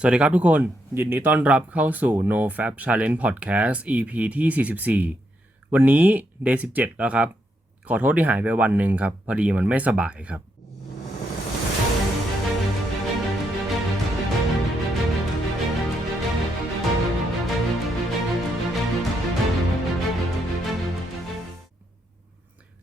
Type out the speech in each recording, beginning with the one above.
สวัสดีครับทุกคน ยินดีต้อนรับเข้าสู่ No Fab Challenge Podcast EP ที่ 44 วันนี้ Day 17 แล้วครับ ขอโทษที่หายไปวันหนึ่งครับ พอดีมันไม่สบายครับ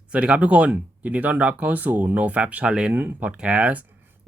สวัสดีครับทุกคน ยินดีต้อนรับเข้าสู่ No Fab Challenge Podcast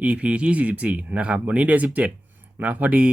EP ที่ 44 นะครับ วันนี้ Day 17 นะพอดี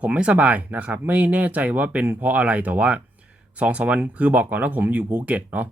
ผมไม่สบายนะครับ ไม่แน่ใจว่าเป็นเพราะอะไรแต่ว่า2อสวันคือบอกก่อนว่าผมอยู่ภูเก็ตเนาะ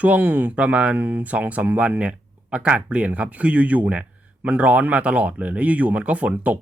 ช่วงประมาณ2อสวันเนี่ยอากาศเปลี่ยนครับคืออยู่ๆเนี่ยมันร้อนมาตลอดเลยแล้วอยู่ๆมันก็ฝนตก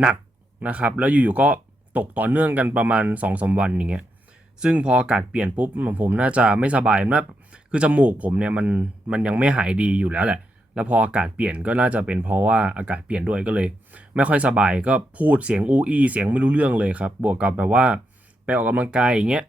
หนักนะครับ แล้วอยู่ๆก็ตกต่อเนื่องกันประมาณ2อสวันอย่างเงี้ยซึ่งพออากาศเปลี่ยนปุ๊บผมน่าจะไม่สบายนะคือจมูกผมเนี่ยมันมันยังไม่หายดีอยู่แล้วแหละ แล้วพออากาศเปลี่ยนก็น่าจะเป็นเพราะว่าอากาศเปลี่ยนด้วยก็เลย ไม่ค่อยสบายก็พูดเสียงอู้อี้เสียงไม่รู้เรื่องเลยครับ บวกกับแบบว่าไปออกกำลังกายอย่างเงี้ย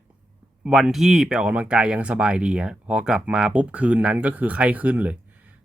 วันที่ไปออกกำลังกายยังสบายดีฮะพอกลับมาปุ๊บคืนนั้นก็คือไข้ขึ้นเลย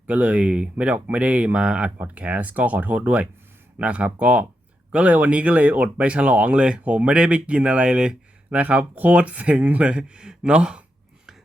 ก็เลยไม่ได้ไม่ได้มาอัดพอดแคสต์ก็ขอโทษด้วยนะครับ ก็ก็เลยวันนี้ก็เลยอดไปฉลองเลย ผมไม่ได้ไปกินอะไรเลยนะครับ โคตรเซ็งเลยเนาะ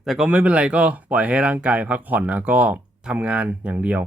แต่ก็ไม่เป็นไรก็ปล่อยให้ร่างกายพักผ่อนนะก็ ทำงานอย่างเดียว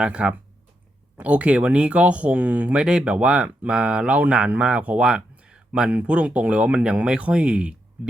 นะครับ โอเค วันนี้ก็คงไม่ได้แบบว่ามาเล่านานมาก เพราะว่ามันพูดตรงๆเลยว่ามันยังไม่ค่อย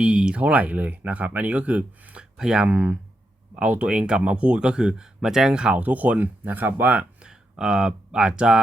ดีเท่าไหร่เลยนะครับ อันนี้ก็คือพยายามเอาตัวเองกลับมาพูดก็คือมาแจ้งข่าวทุกคนนะครับว่าเอ่อาจจะ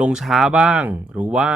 ลงช้าบ้าง หรือว่า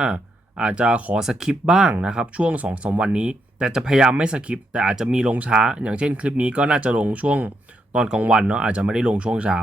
อาจจะขอสคริปบ้างนะครับ ช่วง2อสวันนี้ แต่จะพยายามไม่สคริปแต่อาจจะมีลงช้า อย่างเช่นคลิปนี้ก็น่าจะลงช่วง ตอนกลางวันเนาะอาจจะไม่ได้ลงช่วงเช้า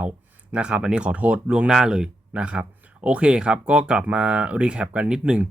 นะครับอันนี้ขอโทษล่วงหน้าเลยนะครับโอเคครับก็กลับมารีแคปกันนิดนึง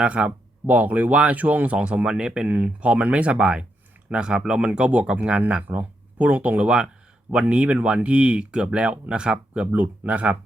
นะครับบอกเลยว่าช่วง2อสวันนี้เป็นพอมันไม่สบายนะครับแล้วมันก็บวกกับงานหนักเนาะพูดตรงๆเลยว่าวันนี้เป็นวันที่เกือบแล้วนะครับ เกือบหลุดนะครับ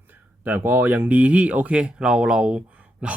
แต่ก็ยังดีที่โอเคเราเราเรา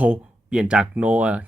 เปลี่ยนจากโน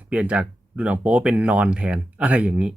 เปลี่ยนจากดูหนังโป๊เป็นนอนแทนอะไรอย่างนี้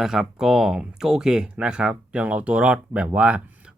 นะครับ ก็ก็โอเคนะครับ ยังเอาตัวรอดแบบว่า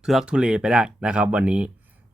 ทุลักทุเลไปได้นะครับ วันนี้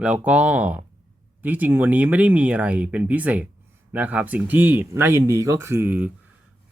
แล้วก็จริงๆ วันนี้ไม่ได้มีอะไรเป็นพิเศษนะครับ สิ่งที่น่ายินดีก็คือ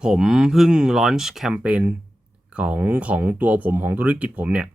ผมเพิ่งลอนช์แคมเปญของของตัวผมของธุรกิจผมเนี่ย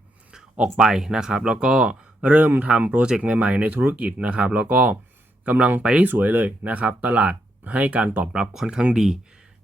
ออกไปนะครับ แล้วก็เริ่มทำโปรเจกต์ใหม่ ๆ ในธุรกิจนะครับ แล้วก็กำลังไปได้สวยเลยนะครับ ตลาดให้การตอบรับค่อนข้างดี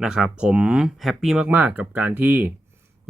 นะครับ ผมแฮปปี้มากๆ กับการที่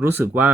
รู้สึกว่า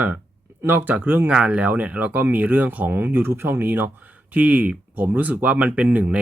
นอกจากเรื่องงานแล้วเนี่ยเราก็มีเรื่องของ YouTube ช่องนี้เนาะที่ผมรู้สึกว่ามันเป็นหนึ่งใน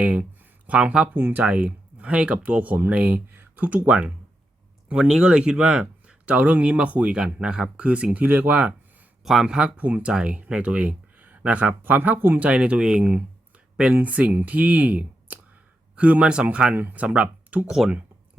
ความภาคภูมิใจให้กับตัวผมในทุกๆวัน วันนี้ก็เลยคิดว่าจะเอาเรื่องนี้มาคุยกันนะครับ คือสิ่งที่เรียกว่าความภาคภูมิใจในตัวเองนะครับ ความภาคภูมิใจในตัวเองเป็นสิ่งที่คือมันสำคัญสำหรับทุกคน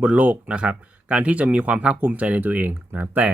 บนโลกนะครับ การที่จะมีความภาคภูมิใจในตัวเองนะแต่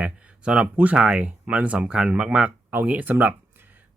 สำหรับผู้ชายมันสำคัญมาก ๆ เอางี้สำหรับ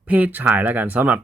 เพศชายแล้วกันสำหรับ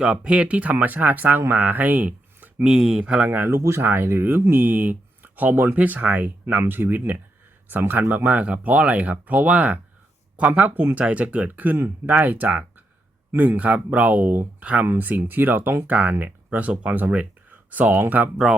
เอ่อเพศที่ธรรมชาติสร้างมาให้มีพลังงานลูกผู้ชาย หรือมีฮอร์โมนเพศชายนำชีวิตเนี่ยสำคัญมาก ๆ ครับ เพราะอะไรครับ เพราะว่าความภาคภูมิใจจะเกิดขึ้นได้จากหนึ่งครับเราทำสิ่งที่เราต้องการเนี่ยประสบความสำเร็จสองครับเรา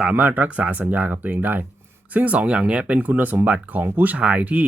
สามารถรักษาสัญญากับตัวเองได้ ซึ่งสองอย่างนี้เป็นคุณสมบัติของผู้ชายที่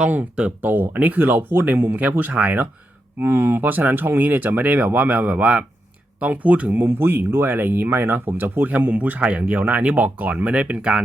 ต้องเติบโต อันนี้คือเราพูดในมุมแค่ผู้ชายเนาะอืมเพราะฉะนั้นช่องนี้เนี่ยจะไม่ได้แบบว่ามาแบบว่า ต้องพูดถึงมุมผู้หญิงด้วยอะไรอย่างนี้ไม่เนาะผมจะพูดแค่มุมผู้ชายอย่างเดียวนะอันนี้บอกก่อนไม่ได้เป็นการ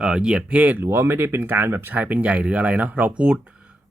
เอ่อเหยียดเพศหรือว่าไม่ได้เป็นการแบบชายเป็นใหญ่หรืออะไรเนาะเราพูด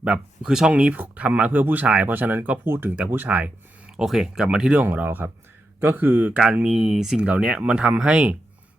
แบบคือช่องนี้ทำมาเพื่อผู้ชาย เพราะฉะนั้นก็พูดถึงแต่ผู้ชายโอเค กลับมาที่เรื่องของเราครับ ก็คือการมีสิ่งเหล่านี้มันทำให้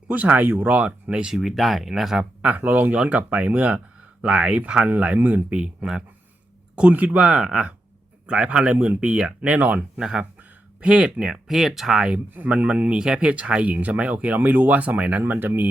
ผู้ชายอยู่รอดในชีวิตได้นะครับอะเราลองย้อนกลับไปเมื่อหลายพันหลายหมื่นปีนะครับคุณคิดว่าอะหลายพันหลายหมื่นปีอะแน่นอนนะครับ เพศเนี่ยเพศชายมันมันมีแค่เพศชายหญิงใช่ไหมโอเค เราไม่รู้ว่าสมัยนั้นมันจะมี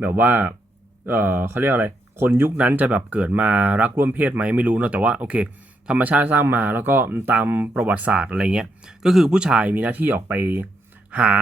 แบบว่าเออเขาเรียกอะไร คนยุคนั้นจะแบบเกิดมารักร่วมเพศไหมไม่รู้เนอะแต่ว่าโอเค ธรรมชาติสร้างมาแล้วก็ตามประวัติศาสตร์อะไรเงี้ยก็คือผู้ชายมีหน้าที่ออกไปหา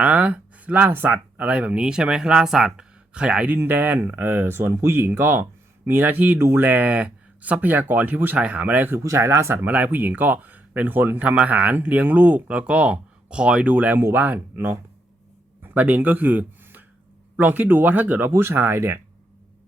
ล่าสัตว์อะไรแบบนี้ใช่ไหมล่าสัตว์ ขยายดินแดนเออส่วนผู้หญิงก็มีหน้าที่ดูแลทรัพยากรที่ผู้ชายหามาได้คือผู้ชายล่าสัตว์มาได้ผู้หญิงก็เป็นคนทำอาหารเลี้ยงลูกแล้วก็คอยดูแลหมู่บ้านเนาะประเด็นก็คือ ลองคิดดูว่าถ้าเกิดว่าผู้ชายเนี่ย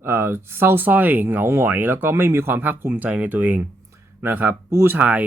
เอ่อเศร้าสร้อยเหงาหงอย แล้วก็ไม่มีความภาคภูมิใจในตัวเองนะครับ ผู้ชาย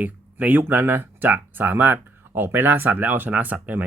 ในยุคนั้นนะจะสามารถออกไปล่าสัตว์และเอาชนะสัตว์ได้ไหม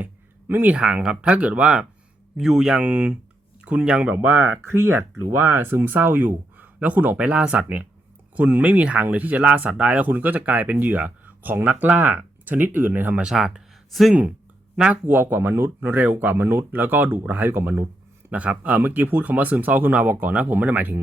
ไม่มีทางครับ ถ้าเกิดว่าอยู่ยังคุณยังแบบว่าเครียดหรือว่าซึมเศร้าอยู่ แล้วคุณออกไปล่าสัตว์เนี่ย คุณไม่มีทางเลยที่จะล่าสัตว์ได้ แล้วคุณก็จะกลายเป็นเหยื่อของนักล่าชนิดอื่นในธรรมชาติ ซึ่งน่ากลัวกว่ามนุษย์ เร็วกว่ามนุษย์ แล้วก็ดุร้ายกว่ามนุษย์นะครับเเมื่อกี้พูดคำว่าซึมเศร้าขึ้นมาบอกก่อนนะผมไม่ได้หมายถึง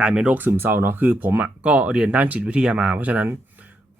การเป็นโรคซึมเศร้าเนาะคือผมอะก็เรียนด้านจิตวิทยามา เพราะฉะนั้น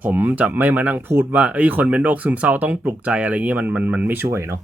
ผมจะไม่มานั่งพูดว่าเอ้ยคนเป็นโรคซึมเศร้าต้องปลุกใจอะไรเงี้ยมันมันมันไม่ช่วยเนาะ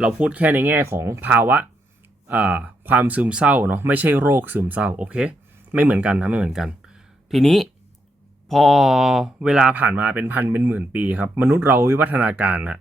เราพูดแค่ในแง่ของภาวะความซึมเศร้าเนาะไม่ใช่โรคซึมเศร้าโอเค ไม่เหมือนกันนะไม่เหมือนกัน ทีนี้พอเวลาผ่านมาเป็นพันเป็นหมื่นปีครับ มนุษย์เราวิวัฒนาการนะ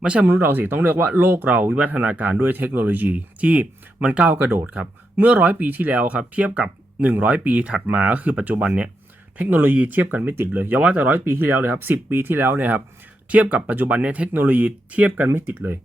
ไม่ใช่มนุษย์เราสิต้องเรียกว่าโลกเราวิวัฒนาการด้วยเทคโนโลยีที่มันก้าวกระโดดครับ เมื่อร้อยปีที่แล้วครับ เทียบกับ 100 ปีถัดมาก็คือปัจจุบันเนี้ยเทคโนโลยีเทียบกันไม่ติดเลยอย่าว่าแต่ร้อยปีที่แล้วเลยครับสิปีที่แล้วเนี่ยครับเทียบกับปัจจุบันเนี้ยเทคโนโลยีเทียบกันไม่ติดเลย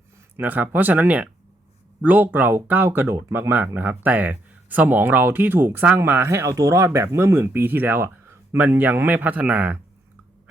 นะครับ เพราะฉะนั้นเนี่ยโลกเราก้าวกระโดดมากๆนะครับ แต่สมองเราที่ถูกสร้างมาให้เอาตัวรอดแบบเมื่อหมื่นปีที่แล้วอะมันยังไม่พัฒนา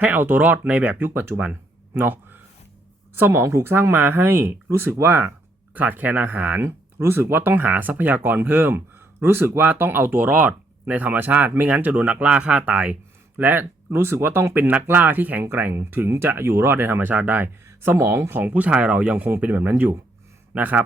ให้เอาตัวรอดในแบบยุคปัจจุบันเนาะสมองถูกสร้างมาให้รู้สึกว่าขาดแคลนอาหาร รู้สึกว่าต้องหาทรัพยากรเพิ่ม รู้สึกว่าต้องเอาตัวรอดในธรรมชาติ ไม่งั้นจะโดนนักล่าฆ่าตาย และรู้สึกว่าต้องเป็นนักล่าที่แข็งแกร่งถึงจะอยู่รอดในธรรมชาติได้ สมองของผู้ชายเรายังคงเป็นแบบนั้นอยู่นะครับ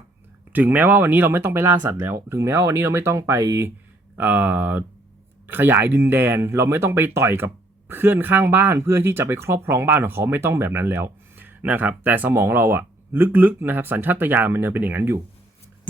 ถึงแม้ว่าวันนี้เราไม่ต้องไปล่าสัตว์แล้ว ถึงแม้ว่าวันนี้เราไม่ต้องไปขยายดินแดน เราไม่ต้องไปต่อยกับเพื่อนข้างบ้านเพื่อที่จะไปครอบครองบ้านของเขาไม่ต้องแบบนั้นแล้วนะครับ แต่สมองเราอะลึกๆนะครับ สัญชาตญาณมันยังเป็นอย่างนั้นอยู่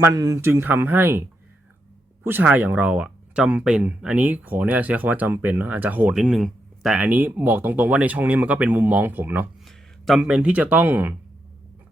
มันจึงทำให้ผู้ชายอย่างเราอะจำเป็น อันนี้ขอเนี่ยใช้คำว่าจำเป็นเนะอาจจะโหดนิดนึง แต่อันนี้บอกตรงๆว่าในช่องนี้มันก็เป็นมุมมองผมเนาะ จำเป็นที่จะต้อง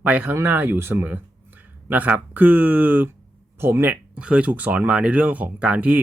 ไปข้างหน้าอยู่เสมอนะครับ คือผมเนี่ยเคยถูกสอนมาในเรื่องของการที่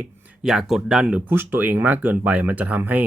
อย่ากกดดันหรือพุชตัวเองมากเกินไป มันจะทำให้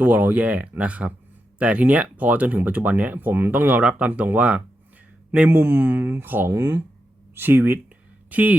ตัวเราแย่นะครับ แต่ทีเนี้ยพอจนถึงปัจจุบันเนี้ยผมต้องยอมรับตามตรงว่า ในมุมของชีวิตที่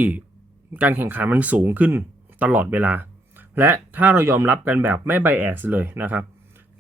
การแข่งขันมันสูงขึ้นตลอดเวลา และถ้าเรายอมรับกันแบบไม่ไบแอสเลยนะครับ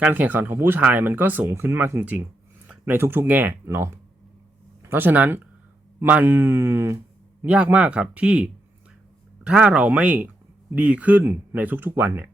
การแข่งขันของผู้ชายมันก็สูงขึ้นมากจริง ในทุกๆแง่เนาะเพราะฉะนั้นมันยากมากครับที่ถ้าเราไม่ดีขึ้นในทุกๆวันเนี่ย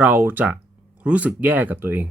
เราจะรู้สึกแย่กับตัวเอง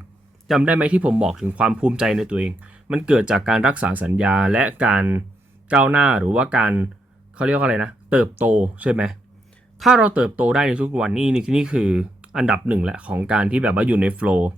จำได้ไหมที่ผมบอกถึงความภูมิใจในตัวเอง มันเกิดจากการรักษาสัญญาและการก้าวหน้าหรือว่าการเขาเรียกว่าอะไรนะ เติบโตใช่ไหมถ้าเราเติบโตได้ในทุกวันนี่นี่นี่คืออันดับหนึ่งแหละของการที่แบบว่าอยู่ในโฟล์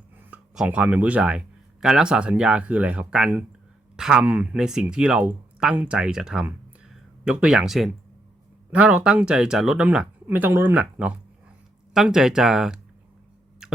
ของความเป็นผู้ชาย การรักษาสัญญาคืออะไรครับ การทำในสิ่งที่เราตั้งใจจะทำยกตัวอย่างเช่น ถ้าเราตั้งใจจะลดน้ำหนัก ไม่ต้องลดน้ำหนักเนาะ ตั้งใจจะ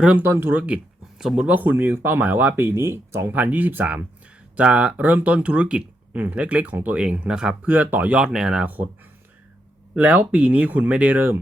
เริ่มต้นธุรกิจ สมมุติว่าคุณมีเป้าหมายว่าปีนี้ 2023 จะเริ่มต้นธุรกิจเล็กๆ ของตัวเองนะครับ เพื่อต่อยอดในอนาคต แล้วปีนี้คุณไม่ได้เริ่ม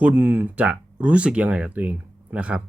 คุณจะรู้สึกยังไงกับตัวเองนะครับ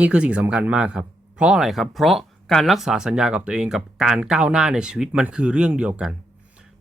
นี่คือสิ่งสำคัญมากครับ เพราะอะไรครับ เพราะการรักษาสัญญากับตัวเองกับการก้าวหน้าในชีวิตมันคือเรื่องเดียวกัน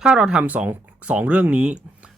ถ้าเราทำสองสองเรื่องนี้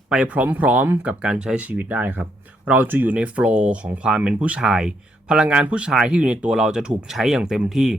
ไปพร้อมๆกับการใช้ชีวิตได้ครับ เราจะอยู่ในโฟล์ของความเป็นผู้ชาย พลังงานผู้ชายที่อยู่ในตัวเราจะถูกใช้อย่างเต็มที่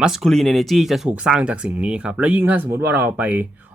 มัสคูลีนเอเนจีจะถูกสร้างจากสิ่งนี้ครับ และยิ่งถ้าสมมติว่าเราไป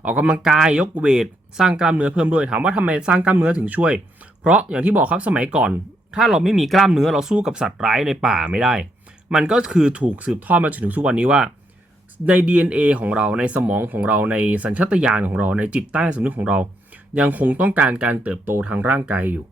ออกกำลังกายยกเวท สร้างกล้ามเนื้อเพิ่มด้วย ถามว่าทำไมสร้างกล้ามเนื้อถึงช่วย เพราะอย่างที่บอกครับสมัยก่อน ถ้าเราไม่มีกล้ามเนื้อเราสู้กับสัตว์ร้ายในป่าไม่ได้ มันก็คือถูกสืบทอดมาจนถึงทุกวันนี้ว่า ใน DNA ของเราในสมองของเราในสัญชาตญาณของเราในจิตใต้สำนึกของเรา ยังคงต้องการการเติบโตทางร่างกายอยู่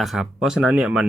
นะครับ เพราะฉะนั้นเนี่ยมัน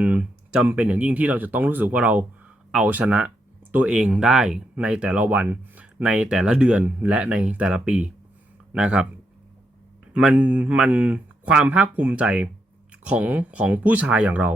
จำเป็นอย่างยิ่งที่เราจะต้องรู้สึกว่าเราเอาชนะตัวเองได้ในแต่ละวันในแต่ละเดือนและในแต่ละปีนะครับ มันมันความภาคภูมิใจของของผู้ชายอย่างเรา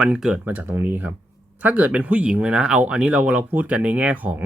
มันเกิดมาจากตรงนี้ครับ ถ้าเกิดเป็นผู้หญิงเลยนะ เอาอันนี้เราเราพูดกันในแง่ของ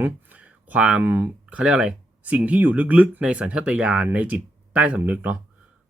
ความเขาเรียกอะไร สิ่งที่อยู่ลึกๆ ในสัญชาตญาณในจิตใต้สำนึกเนาะ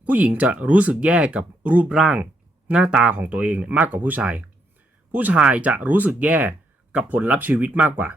ผู้หญิงจะรู้สึกแย่กับรูปร่างหน้าตาของตัวเองเนี่ยมากกว่าผู้ชาย ผู้ชายจะรู้สึกแย่กับผลลัพธ์ชีวิตมากกว่า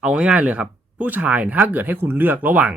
เอาง่ายๆเลยครับ ผู้ชายถ้าเกิดให้คุณเลือกระหว่าง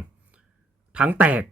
ถังแตก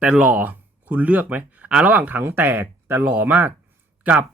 แต่หล่อคุณเลือกไหมอะระหว่างถังแตกแต่หล่อมาก กับ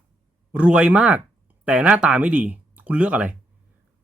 รวยมาก แต่หน้าตาไม่ดี คุณเลือกอะไร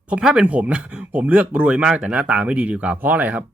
ผมถ้าเป็นผมนะผมเลือกรวยมากแต่หน้าตาไม่ดีดีกว่าเพราะอะไรครับ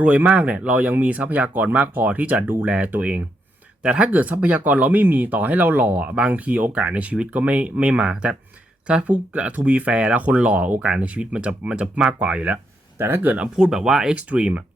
รวยมากเนี่ย เรายังมีทรัพยากรมากพอที่จะดูแลตัวเอง แต่ถ้าเกิดทรัพยากรเราไม่มีต่อให้เราหล่อบางทีโอกาสในชีวิตก็ไม่ไม่มา แต่ถ้าพูดทูบีแฟร์แล้วคนหล่อโอกาสในชีวิตมันจะมันจะมากกว่าอยู่แล้ว แต่ถ้าเกิดเอาพูดแบบว่าเอ็กซ์ตรีมอะ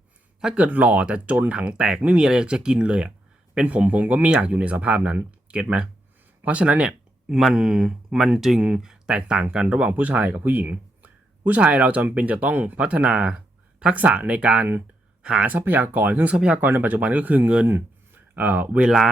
ถ้าเกิดหล่อแต่จนถังแตกไม่มีอะไรจะกินเลยอะเป็นผมผมก็ไม่อยากอยู่ในสภาพนั้น เก็ตไหมเพราะฉะนั้นเนี่ย มันมันจึงแตกต่างกันระหว่างผู้ชายกับผู้หญิง ผู้ชายเราจำเป็นจะต้องพัฒนาทักษะในการหาทรัพยากร ซึ่งทรัพยากรในปัจจุบันก็คือเงินเเวลา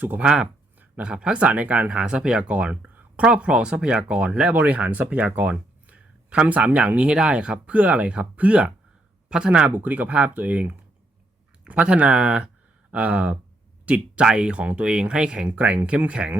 สุขภาพนะครับทักษะในการหาทรัพยากร ครอบครองทรัพยากรและบริหารทรัพยากรทำสามอย่างนี้ให้ได้ครับ เพื่ออะไรครับเพื่อพัฒนาบุคลิกภาพตัวเอง พัฒนาจิตใจของตัวเองให้แข็งแกร่งเข้มแข็ง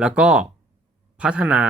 แล้วก็พัฒนา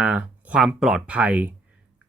ความปลอดภัย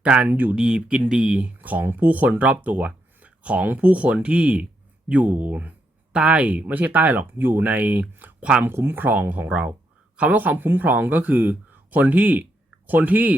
การอยู่ดีกินดีของผู้คนรอบตัว ของผู้คนที่อยู่ใต้ไม่ใช่ใต้หรอกอยู่ในความคุ้มครองของเราคำว่าความคุ้มครองก็คือ คนที่คนที่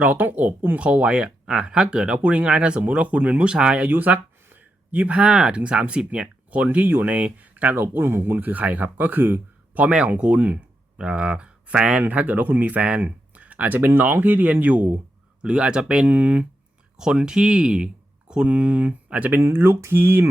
เราต้องโอบอุ้มเขาไว้อะอะถ้าเกิดเราพูดง่ายๆถ้าสมมุติว่าคุณเป็นผู้ชายอายุสักยี่ห้าถึงสามสิบเนี่ย คนที่อยู่ในการอบอุ้มของคุณคือใครครับ ก็คือพ่อแม่ของคุณอ่อ แฟนถ้าเกิดว่าคุณมีแฟน อาจจะเป็นน้องที่เรียนอยู่ หรืออาจจะเป็นคนที่คุณอาจจะเป็นลูกทีม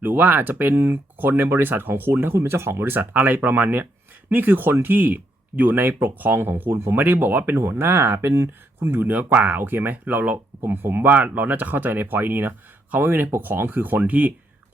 หรือว่าอาจจะเป็นคนในบริษัทของคุณ ถ้าคุณเป็นเจ้าของบริษัทอะไรประมาณเนี้ยนี่คือคนที่อยู่ในปกครองของคุณ ผมไม่ได้บอกว่าเป็นหัวหน้าเป็นคุณอยู่เหนือกว่าโอเคไหมเราเราผมผมว่าเราน่าจะเข้าใจในพอยต์นี้นะเขาไม่มีในปกครองคือคนที่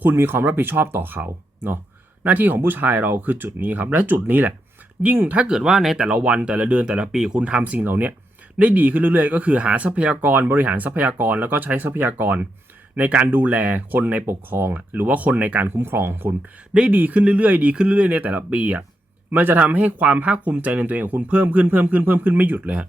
คุณมีความรับผิดชอบต่อเขาเนาะหน้าที่ของผู้ชายเราคือจุดนี้ครับ และจุดนี้แหละ ยิ่งถ้าเกิดว่าในแต่ละวันแต่ละเดือนแต่ละปีคุณทำสิ่งเหล่านี้ได้ดีขึ้นเรื่อยๆ ก็คือหาทรัพยากรบริหารทรัพยากรแล้วก็ใช้ทรัพยากร ในการดูแลคนในปกครองหรือว่าคนในการคุ้มครองของคุณ ได้ดีขึ้นเรื่อยๆ ดีขึ้นเรื่อยๆในแต่ละปีอะมันจะทำให้ความภาคภูมิใจในตัวเองของคุณเพิ่มขึ้นเพิ่มขึ้นเพิ่มขึ้นไม่หยุดเลยฮะ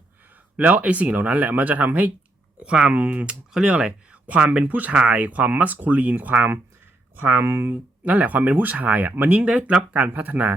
แล้วไอ้สิ่งเหล่านั้นแหละมันจะทำให้ความเขาเรียกอะไร ความเป็นผู้ชาย ความมัสคูลีน ความความนั่นแหละความเป็นผู้ชายอะมันยิ่งได้รับการพัฒนา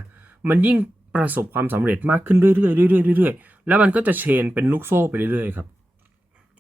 มันยิ่ง ประสบความสำเร็จมากขึ้นเรื่อยๆเรื่อยๆเรื่อยๆแล้วมันก็จะเชนเป็นลูกโซ่ไปเรื่อยๆครับ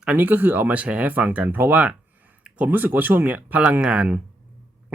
อันนี้ก็คือเอามาแชร์ให้ฟังกัน เพราะว่าผมรู้สึกว่าช่วงเนี้ยพลังงาน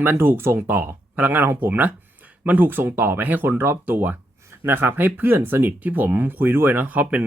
มันถูกส่งต่อพลังงานของผมนะ มันถูกส่งต่อไปให้คนรอบตัวนะครับ ให้เพื่อนสนิทที่ผมคุยด้วยเนาะเขาเป็น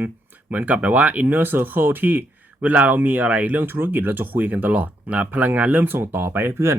เหมือนกับแบบว่า inner circle ที่เวลาเรามีอะไรเรื่องธุรกิจเราจะคุยกันตลอดนะพลังงานเริ่มส่งต่อไปให้เพื่อน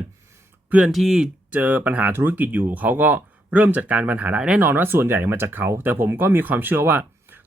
เพื่อนที่เจอปัญหาธุรกิจอยู่เขาก็ เริ่มจัดการปัญหาได้แน่นอนว่าส่วนใหญ่มาจากเขา แต่ผมก็มีความเชื่อว่า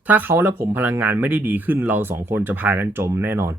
ถ้าเขาและผมพลังงานไม่ได้ดีขึ้น เราสองคนจะพากันจมแน่นอน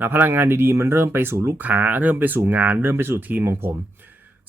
นะพลังงานดีๆ มันเริ่มไปสู่ลูกค้า เริ่มไปสู่งาน เริ่มไปสู่ทีมของผม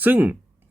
ซึ่ง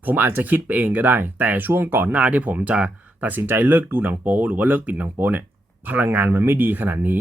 ผมอาจจะคิดไปเองก็ได้ แต่ช่วงก่อนหน้าที่ผมจะตัดสินใจเลิกดูหนังโป๊หรือว่าเลิกติดหนังโป๊เนี่ยพลังงานมันไม่ดีขนาดนี้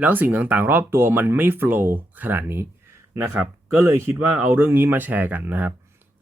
แล้วสิ่งต่างๆ รอบตัวมันไม่โฟล์ขนาดนี้นะครับก็เลยคิดว่าเอาเรื่องนี้มาแชร์กันนะครับ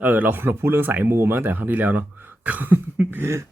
เออเราเราพูดเรื่องสายมูมาตั้งแต่ครั้งที่แล้วเนาะ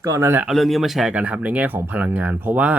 ก็นั่นแหละเอาเรื่องนี้มาแชร์กันครับในแง่ของพลังงาน เพราะว่า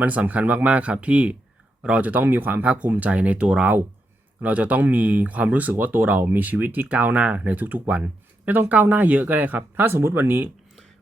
มันสำคัญมากๆครับที่เราจะต้องมีความภาคภูมิใจในตัวเรา เราจะต้องมีความรู้สึกว่าตัวเรามีชีวิตที่ก้าวหน้าในทุกๆวัน ไม่ต้องก้าวหน้าเยอะก็ได้ครับ ถ้าสมมุติวันนี้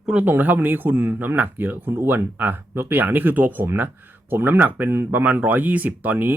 พูดตรงๆเลยถ้าวันนี้คุณน้ำหนักเยอะคุณอ้วนอะยกตัวอย่างนี่คือตัวผมนะ ผมน้ำหนักเป็นประมาณ 120 ตอนนี้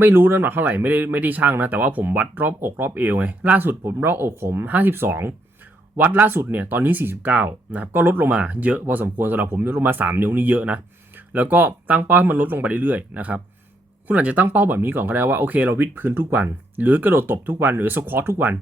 ไม่รู้น้ำหนักเท่าไหร่ไม่ได้ไม่ได้ช่างนะ แต่ว่าผมวัดรอบอกรอบเอวไงล่าสุดผมรอบอกผม 52 วัดล่าสุดเนี่ยตอนนี้ 49 นะครับ ก็ลดลงมาเยอะพอสมควรสำหรับผมลดลงมา 3 นิ้วนี่เยอะนะ แล้วก็ตั้งเป้าให้มันลดลงไปเรื่อยๆนะครับ คุณอาจจะตั้งเป้าแบบนี้ก่อนก็ได้ว่าโอเคเราวิดพื้นทุกวัน หรือกระโดดตบทุกวันหรือสควอตทุกวัน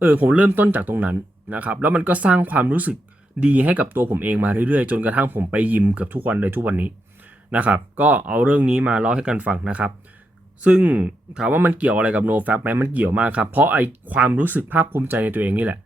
เออผมเริ่มต้นจากตรงนั้นนะครับ แล้วมันก็สร้างความรู้สึกดีให้กับตัวผมเองมาเรื่อยๆ จนกระทั่งผมไปยิมเกือบทุกวันเลยทุกวันนี้นะครับ ก็เอาเรื่องนี้มาเล่าให้กันฟังนะครับ ซึ่งถามว่ามันเกี่ยวอะไรกับ no fap ไหมมันเกี่ยวมากครับ เพราะไอความรู้สึกภาคภูมิใจในตัวเองนี่แหละ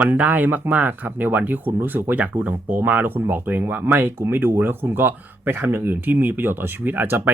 มันได้มากๆครับในวันที่คุณรู้สึกว่าอยากดูหนังโป๊มาแล้วคุณบอกตัวเองว่าไม่กูไม่ดูแล้วคุณก็ไปทำอย่างอื่นที่มีประโยชน์ต่อชีวิต อาจจะไป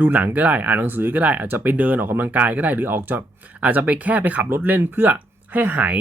ดูหนังก็ได้อ่านหนังสือก็ได้ อาจจะไปเดินออกกำลังกายก็ได้หรือออกจะอาจจะไปแค่ไปขับรถเล่นเพื่อให้หาย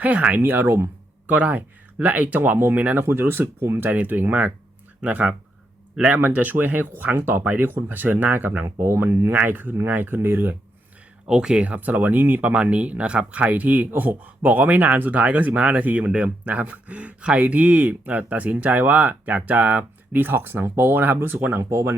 ให้หายมีอารมณ์ก็ได้ และไอจังหวะโมเมนต์นั้นนะคุณจะรู้สึกภูมิใจในตัวเองมากนะครับและมันจะช่วยให้ครั้งต่อไปที่คุณเผชิญหน้ากับหนังโป๊มันง่ายขึ้นง่ายขึ้นเรื่อยๆ โอเคครับสำหรับวันนี้มีประมาณนี้นะครับ ใครที่โอ้โหบอกว่าไม่นานสุดท้ายก็ 15 นาทีเหมือนเดิมนะครับ ใครที่ตัดสินใจว่าอยากจะดีท็อกซ์หนังโป๊นะครับ รู้สึกว่าหนังโป๊มัน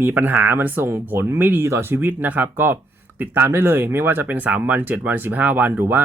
มีปัญหามันส่งผลไม่ดีต่อชีวิตนะครับ ก็ติดตามได้เลย ไม่ว่าจะเป็น 3 วัน 7 วัน 15 วัน หรือว่า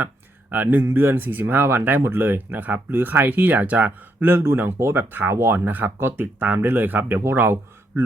หนึ่งเดือน 45 วันได้หมดเลยนะครับ หรือใครที่อยากจะเลิกดูหนังโป๊แบบถาวรนะครับ ก็ติดตามได้เลยครับ เดี๋ยวพวกเรา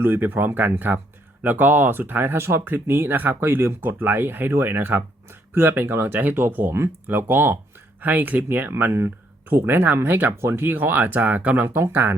ลุยไปพร้อมกันครับ แล้วก็สุดท้ายถ้าชอบคลิปนี้นะครับก็อย่าลืมกดไลค์ให้ด้วยนะครับ เพื่อเป็นกำลังใจให้ตัวผม แล้วก็ให้คลิปนี้มันถูกแนะนำให้กับคนที่เขาอาจจะกำลังต้องการ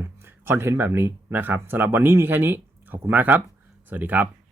คอนเทนต์แบบนี้นะครับสำหรับวันนี้มีแค่นี้ขอบคุณมากครับ สวัสดีครับ